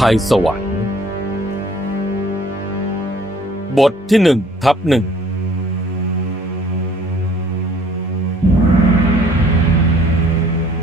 ไทยสวรรค์ บทที่หนึ่งทับหนึ่ง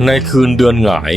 ในคืนเดือนหงาย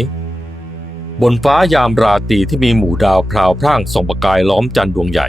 บนฟ้ายามราตรีที่มีหมู่ดาวพราวพร่างส่องประกายล้อมจันทร์ดวงใหญ่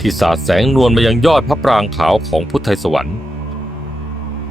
ที่สาดแสงนวลมายังยอดพระปรางขาวของพุทธไทยสวรรค์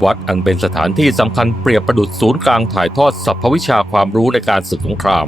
วัดอันเป็นสถานที่สำคัญเปรียบประดุจศูนย์กลางถ่ายทอดสรรพวิชาความรู้ในการศึกสงคราม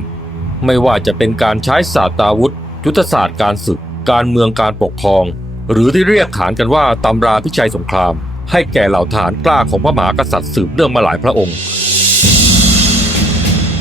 ไม่ว่าจะเป็นการใช้ศาสตราวุธ ยุทธศาสตร์การศึก การเมืองการปกครอง หรือที่เรียกขานกันว่าตำราพิชัยสงคราม ให้แก่เหล่าทหารกล้าของพระมหากษัตริย์สืบเนื่องมาหลายพระองค์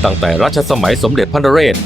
ตั้งแต่รัชสมัยสมเด็จพระนเรศ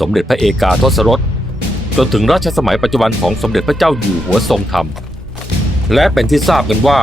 สมเด็จพระเอกาทศรสจนถึงรัชสมัยปัจจุบันของสมเด็จพระเจ้าอยู่หัวทรงธรรม และเป็นที่ทราบกันว่า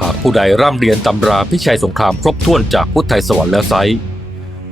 หากผู้ใดร่ำเรียนตำราพิชัยสงครามครบถ้วนจากพุทธไทยสวรรค์แล้วไซ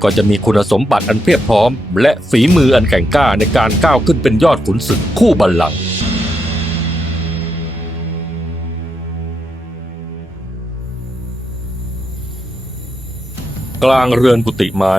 ก็จะมีคุณสมบัติอันเพียบพร้อม และฝีมืออันแกร่งกล้าในการก้าวขึ้นเป็นยอดขุนศึกคู่บัลลังก์กลางเรือนกุฏิไม้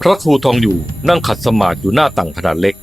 พระครูทองอยู่นั่งขัดสมาธิอยู่หน้าต่างขนาดเล็ก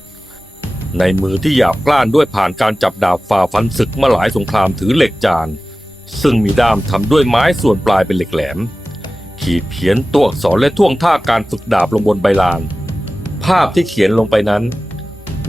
ในมือที่หยาบกล้านด้วยผ่านการจับดาบฝ่าฟันศึกมาหลายสงครามถือเหล็กจาน ซึ่งมีด้ามทำด้วยไม้ส่วนปลายเป็นเหล็กแหลม ขีดเขียนตัวอักษรและท่วงท่าการฝึกดาบลงบนใบลาน ภาพที่เขียนลงไปนั้น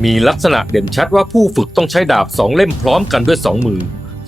มีลักษณะเด่นชัดว่าผู้ฝึกต้องใช้ดาบสองเล่มพร้อมกันด้วยสองมือ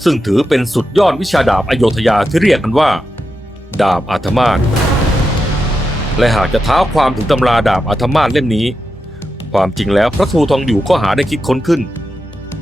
ซึ่งถือเป็นสุดยอดวิชาดาบอโยธยาที่เรียกกันว่า ดาบอาธมาตและหากจะท้าความถึงตำราดาบอาธมาตเล่มนี้ ความจริงแล้วพระครูทองอยู่ก็หาได้คิดค้นขึ้น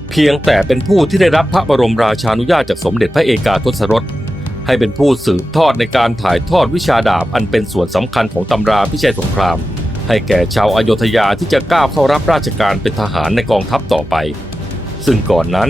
เพียงแต่เป็นผู้ที่ได้รับพระบรมราชานุญาตจากสมเด็จพระเอกาทศรส ให้เป็นผู้สืบทอดในการถ่ายทอดวิชาดาบอันเป็นส่วนสำคัญของตำราพิชัยสงคราม ให้แก่ชาวอโยธยาที่จะก้าวเข้ารับราชการเป็นทหารในกองทัพต่อไป ซึ่งก่อนนั้น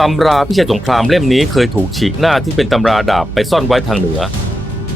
ตำราพิชัยสงครามเล่มนี้เคยถูกฉีกหน้าที่เป็นตำราดาบไปซ่อนไว้ทางเหนือ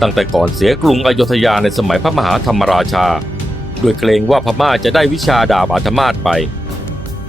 ตั้งแต่ก่อนเสียกรุงอโยธยาในสมัยพระมหาธรรมราชาด้วยเกรงว่าพม่าจะได้วิชาดาบอาธมาตไป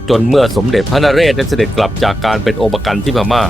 จนเมื่อสมเด็จพระนเรศได้เสด็จกลับจากการเป็นโอปกันที่พม่า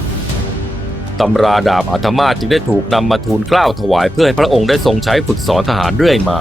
ตำราดาบอาธมาจึงได้ถูกนำมาทูลเกล้าถวายเพื่อให้พระองค์ได้ทรงใช้ฝึกสอนทหารเรื่อยมา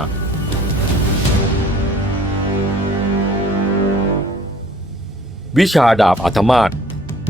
วิชาดาบอาธมาต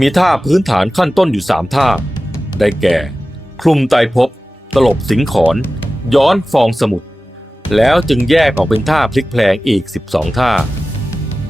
มีท่าพื้นฐานขั้นต้นอยู่สามท่า ได้แก่ คลุมไตรภพตลบสิงขอน ย้อนฟองสมุทรแล้วจึงแยกออกเป็นท่าพลิกแพลงอีก 12 ท่า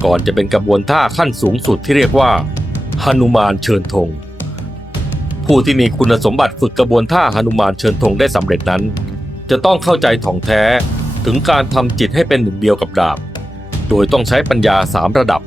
ก่อนจะเป็นกระบวนท่าขั้นสูงสุดที่เรียกว่าหนุมานเชิญธง ผู้ที่มีคุณสมบัติฝึกกระบวนท่าหนุมานเชิญธงได้สำเร็จนั้น จะต้องเข้าใจถ่องแท้ถึงการทำจิตให้เป็นหนึ่งเดียวกับดาบ โดยต้องใช้ปัญญาสามระดับ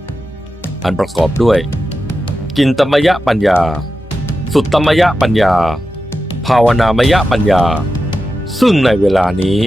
อันประกอบด้วย กินตมยะปัญญา สุตตมยะปัญญา ภาวนามยะปัญญา ซึ่งในเวลานี้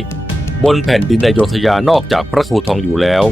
บนแผ่นดินอโยธยานอกจากพระครูทองอยู่แล้ว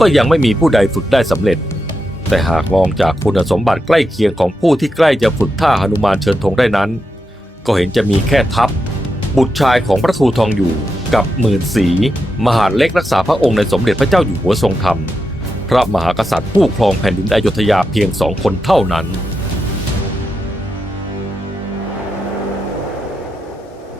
ก็ยังไม่มีผู้ใดฝึกได้สำเร็จ แต่หากมองจากคุณสมบัติใกล้เคียงของผู้ที่ใกล้จะฝึกท่าหนุมานเชิญธงได้นั้น ก็เห็นจะมีแค่ทัพ บุตรชายของพระครูทองอยู่กับหมื่นสีมหาเล็กรักษาพระองค์ในสมเด็จพระเจ้าอยู่หัวทรงธรรม พระมหากษัตริย์ผู้ครองแผ่นดินอโยธยาเพียงสองคนเท่านั้น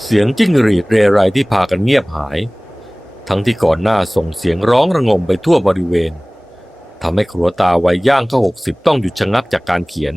เสียงจิ้งหรีดเรไรที่พากันเงียบหาย ทั้งที่ก่อนหน้าส่งเสียงร้องระงมไปทั่วบริเวณ ทำให้ครัวตาวัยย่างเข้าหกสิบต้องหยุดชะงักจากการเขียน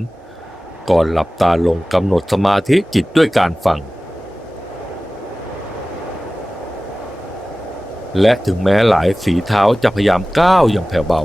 ก่อนหลับตาลงกำหนดสมาธิจิตด้วยการฟัง และถึงแม้หลายฝีเท้าจะพยายามก้าวอย่างแผ่วเบา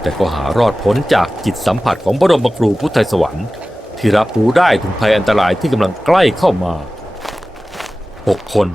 แต่ก็หารอดพ้นจากจิตสัมผัสของบรมครูพุทธไทยสวรรค์ที่รับรู้ได้ถึงภัยอันตรายที่กำลังใกล้เข้ามาหกคน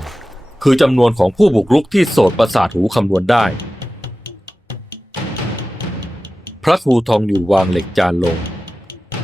คือจำนวนของผู้บุกรุกที่โสดประสาทหูคำนวณได้ พระครูทองอยู่วางเหล็กจานลง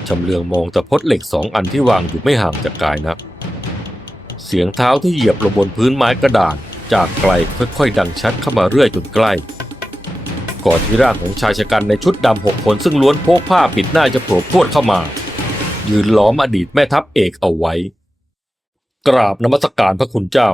ชำเลืองมองตะพดเหล็กสองอันที่วางอยู่ไม่ห่างจากกายนัก เสียงเท้าที่เหยียบลงบนพื้นไม้กระดานจากไกลค่อยๆ ดังชัดเข้ามาเรื่อยจนใกล้ ก่อนที่ร่างของชายชะกันในชุดดำหกคนซึ่งล้วนโพกผ้าปิดหน้าจะโผล่พวดเข้ามา ยืนล้อมอดีตแม่ทัพเอกเอาไว้ กราบนมัสการพระคุณเจ้า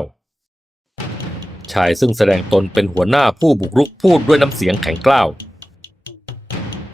ชายซึ่งแสดงตนเป็นหัวหน้าผู้บุกรุกพูดด้วยน้ำเสียงแข็งกร้าว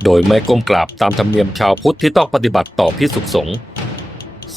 โดยไม่ก้มกราบตามธรรมเนียมชาวพุทธที่ต้องปฏิบัติต่อพิสุขสงฆ์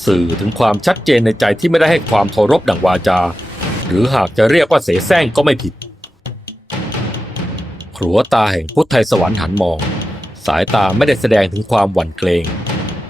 สื่อถึงความชัดเจนในใจที่ไม่ได้ให้ความเคารพดังวาจา หรือหากจะเรียกว่าเสแสร้งก็ไม่ผิดครัวตาแห่งพุทธไทยสวรรค์หันมอง สายตาไม่ได้แสดงถึงความหวั่นเกรง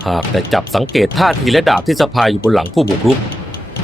หากแต่จับสังเกตท่าทีและดาบที่สะพายอยู่บนหลังผู้บุกรุก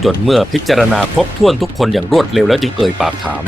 จนเมื่อพิจารณาครบถ้วนทุกคนอย่างรวดเร็วแล้วจึงเอ่ยปากถาม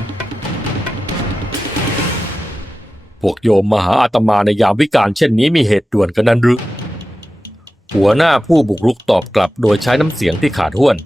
พวกโยมมาหาอาตมาในยามวิกาลเช่นนี้มีเหตุด่วนกันนั้นหรือ หัวหน้าผู้บุกรุกตอบกลับโดยใช้น้ำเสียงที่ขาดห้วน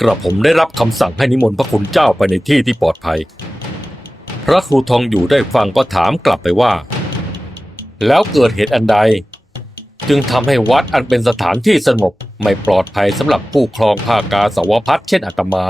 กระผมได้รับคำสั่งให้นิมนต์พระคุณเจ้าไปในที่ที่ปลอดภัย พระครูทองอยู่ได้ฟังก็ถามกลับไปว่า แล้วเกิดเหตุอันใด จึงทำให้วัดอันเป็นสถานที่สงบไม่ปลอดภัยสำหรับผู้ครองภาคาสาวพัดเช่นอาตมา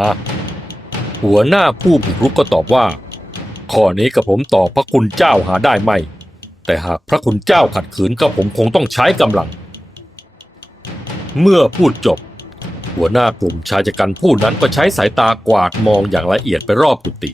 หัวหน้าผู้บุกรุกก็ตอบว่า ข้อนี้กับผมตอบพระคุณเจ้าหาได้ไม่แต่หากพระคุณเจ้าขัดขืนก็ผมคงต้องใช้กำลัง เมื่อพูดจบ หัวหน้ากลุ่มชายชะกันผู้นั้นก็ใช้สายตากวาดมองอย่างละเอียดไปรอบกุฏิ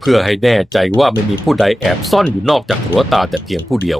เพื่อให้แน่ใจว่าไม่มีผู้ใดแอบซ่อนอยู่นอกจากหัวตาแต่เพียงผู้เดียว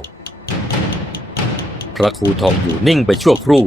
พระครูทองอยู่นิ่งไปชั่วครู่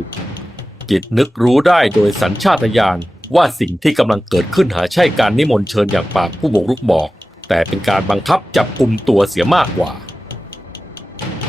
จิตนึกรู้ได้โดยสัญชาตญาณ ว่าสิ่งที่กำลังเกิดขึ้นหาใช่การนิมนต์เชิญอย่างปากผู้บุกรุกบอก แต่เป็นการบังคับจับกลุ่มตัวเสียมากกว่า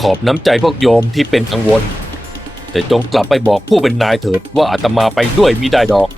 ขอบน้ำใจพวกโยมที่เป็นกังวล แต่จงกลับไปบอกผู้เป็นนายเถิดว่าอาตมาไปด้วยมิได้ดอก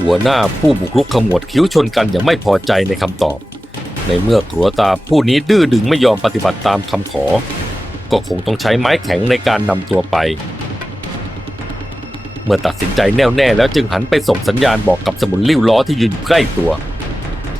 หัวหน้าผู้บุกรุกขมวดคิ้วชนกันอย่างไม่พอใจในคำตอบ ในเมื่อกลัวตาผู้นี้ดื้อดึงไม่ยอมปฏิบัติตามคำขอ ก็คงต้องใช้ไม้แข็งในการนำตัวไป เมื่อตัดสินใจแน่วแน่แล้วจึงหันไปส่งสัญญาณบอกกับสมุนลิ้วล้อที่ยืนอยู่ใกล้ตัว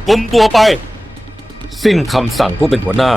กลุมตัวไป สิ้นคำสั่งผู้เป็นหัวหน้า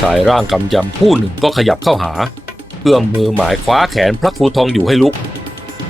ชายร่างกำยำผู้หนึ่งก็ขยับเข้าหาเอื้อมมือหมายคว้าแขนพระครูทองอยู่ให้ลุก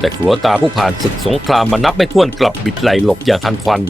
แต่ขัวตาผู้ผ่านศึกสงครามมานับไม่ถ้วนกลับบิดไหลหลบอย่างทันควัน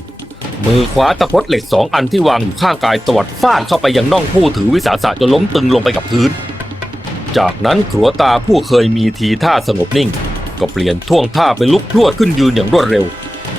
มือขวาตะพดเหล็กสองอันที่วางอยู่ข้างกายตวัดฟาดเข้าไปยังน่องผู้ถือวิสาสะจนล้มตึงลงไปกับพื้น จากนั้นขัวตาผู้เคยมีทีท่าสงบนิ่ง ก็เปลี่ยนท่วงท่าเป็นลุกพรวดขึ้นยืนอย่างรวดเร็ว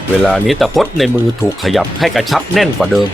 เวลานี้ตะพดในมือถูกขยับให้กระชับแน่นกว่าเดิม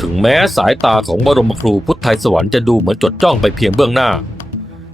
ถึงแม้สายตาของบรมครูพุทธไทยสวรรค์จะดูเหมือนจดจ้องไปเพียงเบื้องหน้า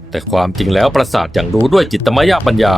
แต่ความจริงแล้วประสาทอย่างรู้ด้วยจิตมยปัญญา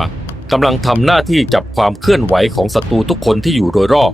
กำลังทำหน้าที่จับความเคลื่อนไหวของศัตรูทุกคนที่อยู่โดยรอบ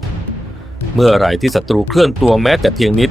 เมื่อไรที่ศัตรูเคลื่อนตัวแม้แต่เพียงนิด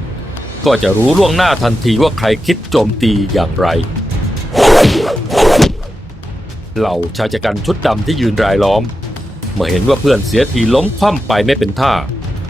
ก็จะรู้ล่วงหน้าทันทีว่าใครคิดโจมตีอย่างไร เหล่าชายชะกันชุดดำที่ยืนรายล้อม เมื่อเห็นว่าเพื่อนเสียทีล้มคว่ำไปไม่เป็นท่า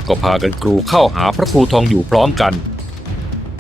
ก็พากันกรูเข้าหาพระครูทองอยู่พร้อมกัน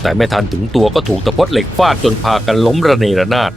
แต่ไม่ทันถึงตัวก็ถูกตะพดเหล็กฟาดจนพากันล้มระเนระนาด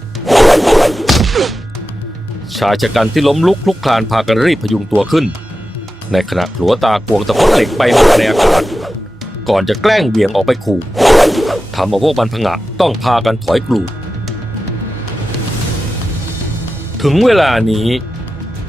ชายชะกันที่ล้มลุกคลุกคลานพากันรีบพยุงตัวขึ้น ในขณะหัวตากวงตะพดเหล็กไปมาในอากาศก่อนจะแกล้งเบี่ยงออกไปขู่ทำเอาพวกมันผงะต้องพากันถอยกลูด ถึงเวลานี้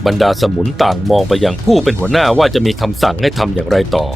บรรดาสมุนต่างมองไปยังผู้เป็นหัวหน้าว่าจะมีคำสั่งให้ทำอย่างไรต่อ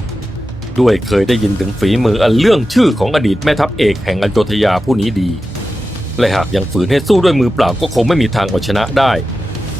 ด้วยเคยได้ยินถึงฝีมืออันเรื่องชื่อของอดีตแม่ทัพเอกแห่งอันโยธยาผู้นี้ดี และหากยังฝืนให้สู้ด้วยมือเปล่าก็คงไม่มีทางเอาชนะได้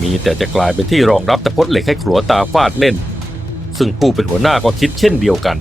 มีแต่จะกลายเป็นที่รองรับตะพดเหล็กให้ขลัวตาฟาดเล่น ซึ่งผู้เป็นหัวหน้าก็คิดเช่นเดียวกัน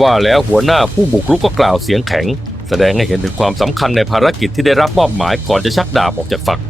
ว่าแล้วหัวหน้าผู้บุกรุกก็กล่าวเสียงแข็ง แสดงให้เห็นถึงความสำคัญในภารกิจที่ได้รับมอบหมายก่อนจะชักดาบออกจากฝัก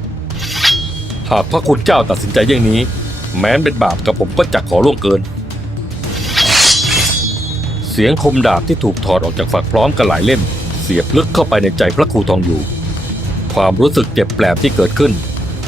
หากพระคุณเจ้าตัดสินใจอย่างนี้ แม้นเป็นบาปกับผมก็จักขอล่วงเกิน เสียงคมดาบที่ถูกถอดออกจากฝักพร้อมกันหลายเล่ม เสียบลึกเข้าไปในใจพระครูทองอยู่ ความรู้สึกเจ็บแปลบที่เกิดขึ้น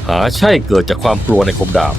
หาใช่เกิดจากความกลัวในคมดาบ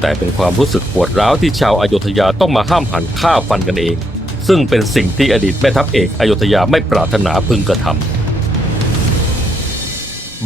แต่เป็นความรู้สึกปวดร้าวที่ชาวอโยธยาต้องมาห้ามหันฆ่าฟันกันเอง ซึ่งเป็นสิ่งที่อดีตแม่ทัพเอกอโยธยาไม่ปรารถนาพึงกระทำ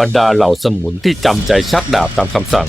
บรรดาเหล่าสมุนที่จำใจชักดาบตามคำสั่ง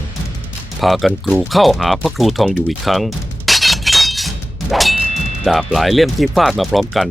พากันกรูเข้าหาพระครูทองอยู่อีกครั้ง ดาบหลายเล่มที่ฟาดมาพร้อมกัน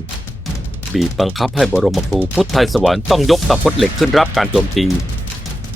บีบบังคับให้บรมครูพุทธไทยสวรรค์ต้องยกตะพดเหล็กขึ้นรับการโจมตี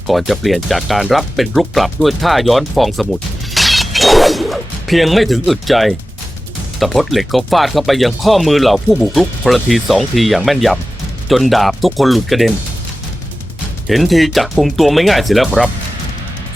ก่อนจะเปลี่ยนจากการรับเป็นรุกกลับด้วยท่าย้อนฟองสมุทรเพียงไม่ถึงอึดใจ ตะพดเหล็กก็ฟาดเข้าไปยังข้อมือเหล่าผู้บุกรุกคนละทีสองทีอย่างแม่นยำจนดาบทุกคนหลุดกระเด็น เห็นทีจับกลุ่มตัวไม่ง่ายเสียแล้วครับ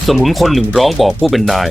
สมุนคนหนึ่งร้องบอกผู้เป็นนาย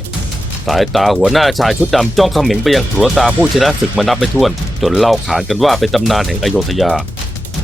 สายตาหัวหน้าชายชุดดำจ้องเขม็งไปยังหัวตาผู้ชนะศึกมานับไม่ถ้วน จนเล่าขานกันว่าเป็นตำนานแห่งอโยธยา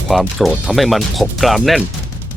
ความโกรธทำให้มันขบกรามแน่น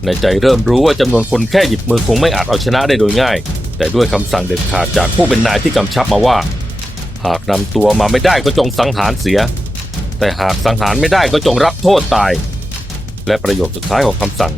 ในใจเริ่มรู้ว่าจำนวนคนแค่หยิบมือคงไม่อาจเอาชนะได้โดยง่าย แต่ด้วยคำสั่งเด็ดขาดจากผู้เป็นนายที่กำชับมาว่า หากนำตัวมาไม่ได้ก็จงสังหารเสีย แต่หากสังหารไม่ได้ก็จงรับโทษตาย และประโยคสุดท้ายของคำสั่ง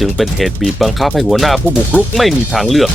จึงเป็นเหตุบีบบังคับให้หัวหน้าผู้บุกรุกไม่มีทางเลือก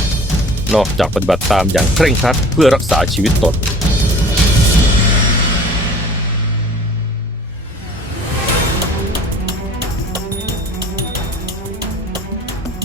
นอกจากปฏิบัติตามอย่างเคร่งครัดเพื่อรักษาชีวิตตน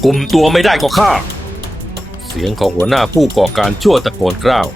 กลุ่มตัวไม่ได้ก็ฆ่า เสียงของหัวหน้าผู้ก่อการชั่วตะโกนกล้าว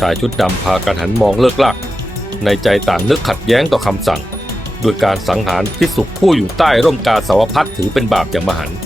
ชายชุดดำพากันหันมองเลิกลัก ในใจต่างนึกขัดแย้งต่อคำสั่ง ด้วยการสังหารพิสุผู้อยู่ใต้ร่มกาสาวพัดถือเป็นบาปอย่างมหันต์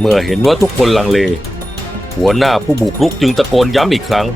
เมื่อเห็นว่าทุกคนลังเล หัวหน้าผู้บุกรุกจึงตะโกนย้ำอีกครั้ง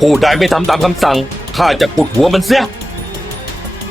ผู้ใดไม่ทำตามคำสั่งข้าจะกุดหัวมันเสีย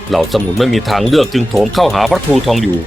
เหล่าสมุนไม่มีทางเลือกจึงโถมเข้าหาพระครูทองอยู่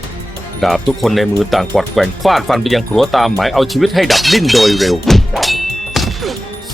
ดาบทุกคนในมือต่างกวัดแกว่งฟาดฟันไปยังครัวตามหมายเอาชีวิตให้ดับดิ้นโดยเร็ว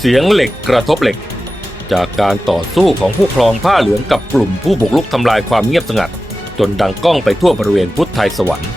เสียงเหล็กกระทบเหล็ก จากการต่อสู้ของผู้ครองผ้าเหลืองกับกลุ่มผู้บุกรุกทำลายความเงียบสงัด จนดังก้องไปทั่วบริเวณพุทธไทยสวรรค์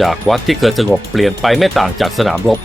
จากวัดที่เคยสงบเปลี่ยนไปไม่ต่างจากสนามรบ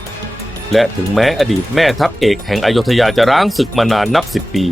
และถึงแม้อดีตแม่ทัพเอกแห่งอยุธยาจะร้างศึกมานานนับสิบปี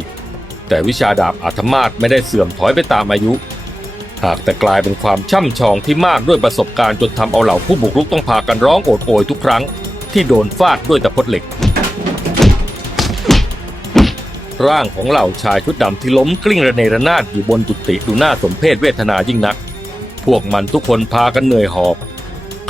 แต่วิชาดาบอาธมาศไม่ได้เสื่อมถอยไปตามอายุ หากแต่กลายเป็นความช่ำชองที่มากด้วยประสบการณ์จนทำเอาเหล่าผู้บุกรุกต้องพากันร้องโอดโอยทุกครั้ง ที่โดนฟาดด้วยตะพดเหล็ก ร่างของเหล่าชายชุดดำที่ล้มกลิ้งระเนระนาดอยู่บนจุติดูน่าสมเพชเวทนายิ่งนัก พวกมันทุกคนพากันเหนื่อยหอบ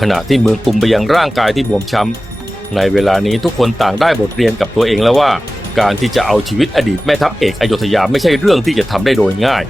ขณะที่มือกลุ่มไปยังร่างกายที่บวมช้ำ ในเวลานี้ทุกคนต่างได้บทเรียนกับตัวเองแล้วว่า การที่จะเอาชีวิตอดีตแม่ทัพเอกอโยธยาไม่ใช่เรื่องที่จะทำได้โดยง่าย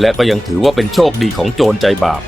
และก็ยังถือว่าเป็นโชคดีของโจรใจบาป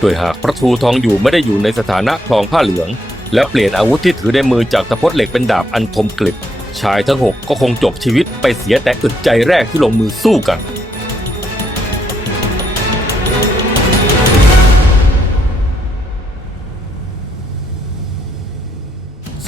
โดยหากพระครูทองอยู่ไม่ได้อยู่ในสถานะครองผ้าเหลือง และเปลี่ยนอาวุธที่ถือในมือจากตะพดเหล็กเป็นดาบอันคมกริบ ชายทั้งหกก็คงจบชีวิตไปเสียแต่อึดใจแรกที่ลงมือสู้กัน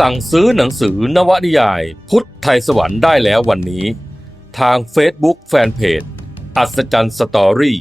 สั่งซื้อหนังสือนวนิยาย พุทธไทยสวรรค์ได้แล้ววันนี้ ทาง Facebook Fanpage อัศจรรย์สตอรี่